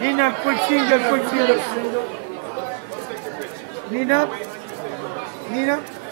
Nina, quick finger, quick finger. Nina? Nina? And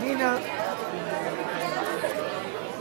Nina?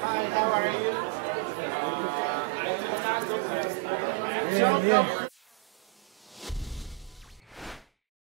Hi, how are you? Uh, yeah, yeah.